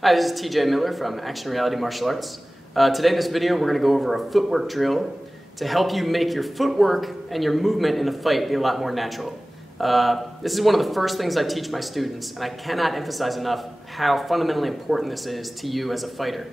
Hi, this is TJ Miller from Action Reality Martial Arts. Uh, today in this video we're going to go over a footwork drill to help you make your footwork and your movement in a fight be a lot more natural. Uh, this is one of the first things I teach my students and I cannot emphasize enough how fundamentally important this is to you as a fighter.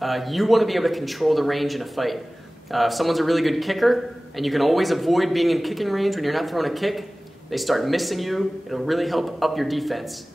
Uh, you want to be able to control the range in a fight. Uh, if someone's a really good kicker and you can always avoid being in kicking range when you're not throwing a kick, they start missing you, it'll really help up your defense.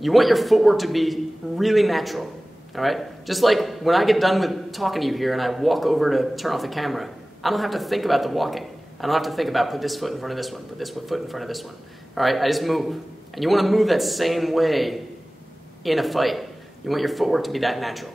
You want your footwork to be really natural, all right? Just like when I get done with talking to you here and I walk over to turn off the camera, I don't have to think about the walking. I don't have to think about put this foot in front of this one, put this foot in front of this one. All right, I just move. And you want to move that same way in a fight. You want your footwork to be that natural.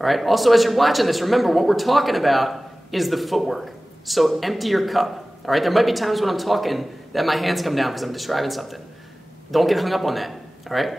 All right, also as you're watching this, remember what we're talking about is the footwork. So empty your cup. All right, there might be times when I'm talking that my hands come down because I'm describing something. Don't get hung up on that. All right,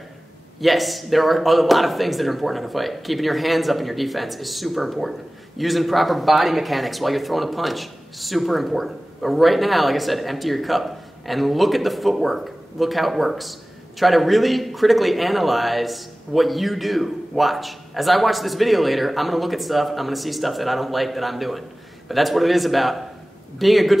Yes, there are a lot of things that are important in a fight. Keeping your hands up in your defense is super important. Using proper body mechanics while you're throwing a punch, super important. But right now, like I said, empty your cup and look at the footwork. Look how it works. Try to really critically analyze what you do. Watch. As I watch this video later, I'm going to look at stuff, I'm going to see stuff that I don't like that I'm doing. But that's what it is about. Being a good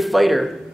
fighter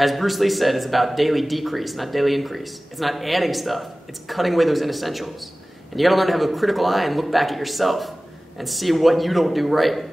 as Bruce Lee said, is about daily decrease, not daily increase. It's not adding stuff, it's cutting away those inessentials. And you gotta learn to have a critical eye and look back at yourself and see what you don't do right.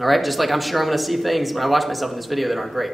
All right, just like I'm sure I'm gonna see things when I watch myself in this video that aren't great.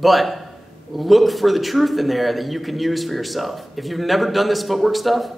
But look for the truth in there that you can use for yourself. If you've never done this footwork stuff,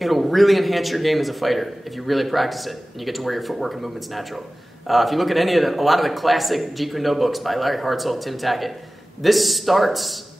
it'll really enhance your game as a fighter if you really practice it and you get to where your footwork and movement's natural. Uh, if you look at any of the, a lot of the classic Jeet Kune Do books by Larry Hartsell, Tim Tackett, this starts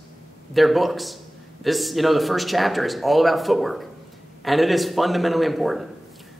their books. This, you know, the first chapter is all about footwork, and it is fundamentally important.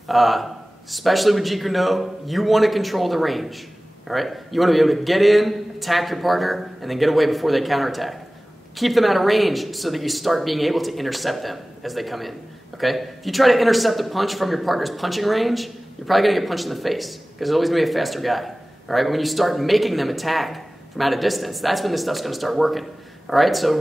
Uh, especially with Jeet Kune you want to control the range. All right, you want to be able to get in, attack your partner, and then get away before they counterattack. Keep them out of range so that you start being able to intercept them as they come in. Okay, if you try to intercept a punch from your partner's punching range, you're probably going to get punched in the face because there's always going to be a faster guy. All right, but when you start making them attack from out of distance. That's when this stuff's going to start working. All right, so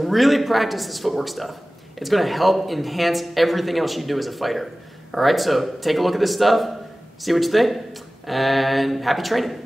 really practice this footwork stuff. It's going to help enhance everything else you do as a fighter. All right, so take a look at this stuff, see what you think, and happy training. All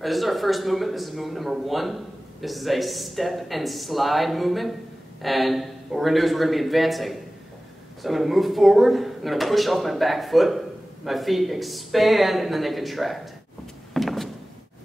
right, this is our first movement. This is movement number one. This is a step and slide movement. And what we're going to do is we're going to be advancing. So I'm going to move forward. I'm going to push off my back foot. My feet expand and then they contract.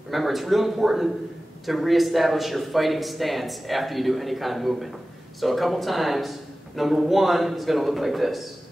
Remember, it's real important to reestablish your fighting stance after you do any kind of movement. So a couple times, number one is going to look like this.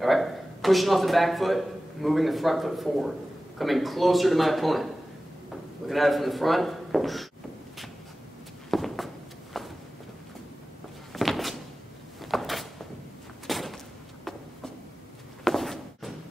All right, pushing off the back foot, moving the front foot forward, coming closer to my opponent. Looking at it from the front.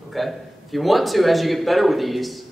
Okay? If you want to, as you get better with these,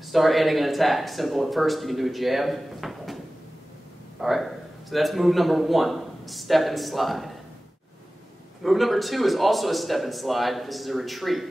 start adding an attack. Simple at first, you can do a jab. All right, so that's move number one, step and slide. Move number two is also a step and slide. This is a retreat.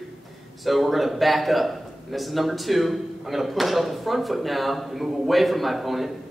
So we're going to back up. And this is number two. I'm going to push off the front foot now and move away from my opponent.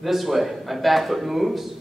This way. My back foot moves.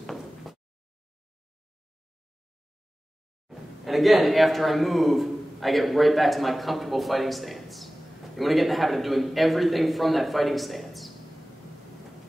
And again, after I move, I get right back to my comfortable fighting stance. You want to get in the habit of doing everything from that fighting stance.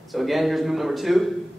So again, here's move number two.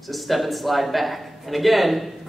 So step and slide back. And again,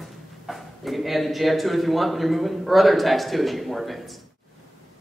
you can add the jab to it if you want when you're moving, or other attacks too as you get more advanced.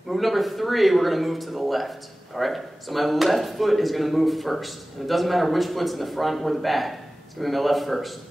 Move number three, we're going to move to the left. All right? So my left foot is going to move first. And it doesn't matter which foot's in the front or the back. It's going to be my left first.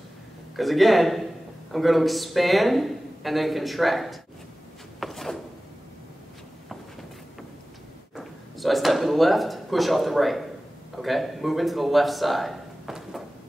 Because again, I'm going to expand and then contract. So I step to the left, push off the right. Okay? Move into the left side.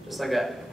Just like that.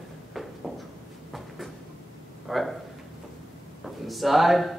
Alright? Inside.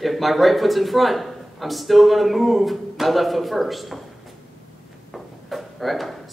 If my right foot's in front, I'm still going to move my left foot first.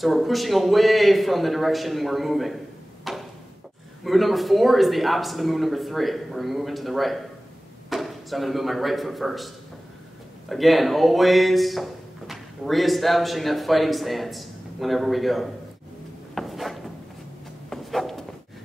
So we're pushing away from the direction we're moving. Move number four is the opposite of move number three. We're moving to the right. So I'm going to move my right foot first. Again, always reestablishing that fighting stance whenever we go.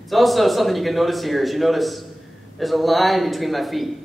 It's also something you can notice here is you notice there's a line between my feet.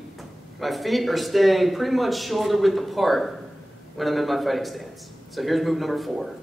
My feet are staying pretty much shoulder width apart when I'm in my fighting stance. So here's move number four.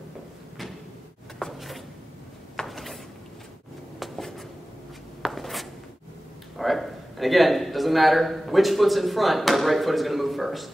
All right, and again, it doesn't matter which foot's in front, my right foot is going to move first.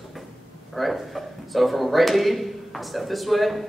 All right, so from a right lead, I step this way.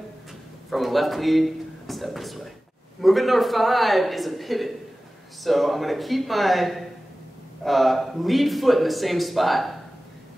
From a left lead, I step this way. Movement number five is a pivot. So I'm going to keep my uh, lead foot in the same spot,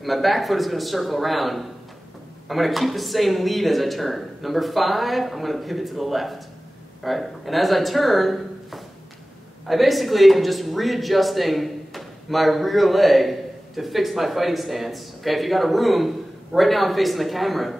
and my back foot is going to circle around. I'm going to keep the same lead as I turn. Number five, I'm going to pivot to the left. All right, and as I turn, I basically am just readjusting my rear leg to fix my fighting stance. Okay, if you got a room, right now I'm facing the camera.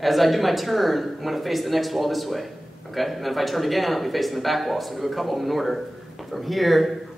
As I do my turn, I'm going to face the next wall this way. Okay, and then if I turn again, I'll be facing the back wall. So I'll do a couple of them in order. From here,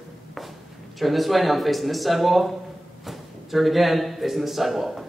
turn this way, now I'm facing this side wall. Turn again, facing this side wall.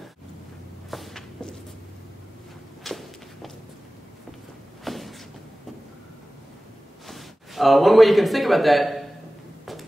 Uh, one way you can think about that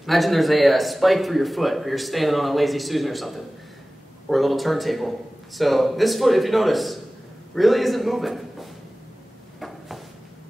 Imagine there's a, a, spike through your foot, or you're standing on a lazy Susan or something, or a little turntable. So this foot, if you notice, really isn't moving.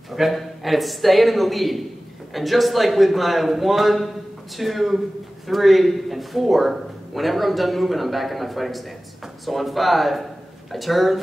Okay? And it's staying in the lead. And just like with my one, two, three, and four, whenever I'm done moving, I'm back in my fighting stance. So on five, I turn,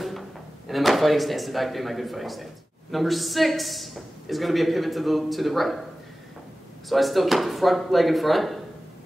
and then my fighting stance is back to my good fighting stance. Number six is going to be a pivot to the, to the right. So I still keep the front leg in front.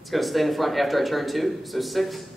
It's going to stay in the front after I turn two. So six,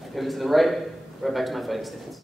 I pivot to the right, right back to my fighting stance.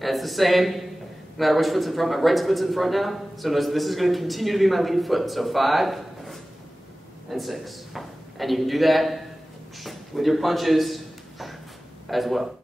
And it's the same, no matter which foot's in front. My right foot's in front now. So this is going to continue to be my lead foot. So five and six. And you can do that with your punches as well.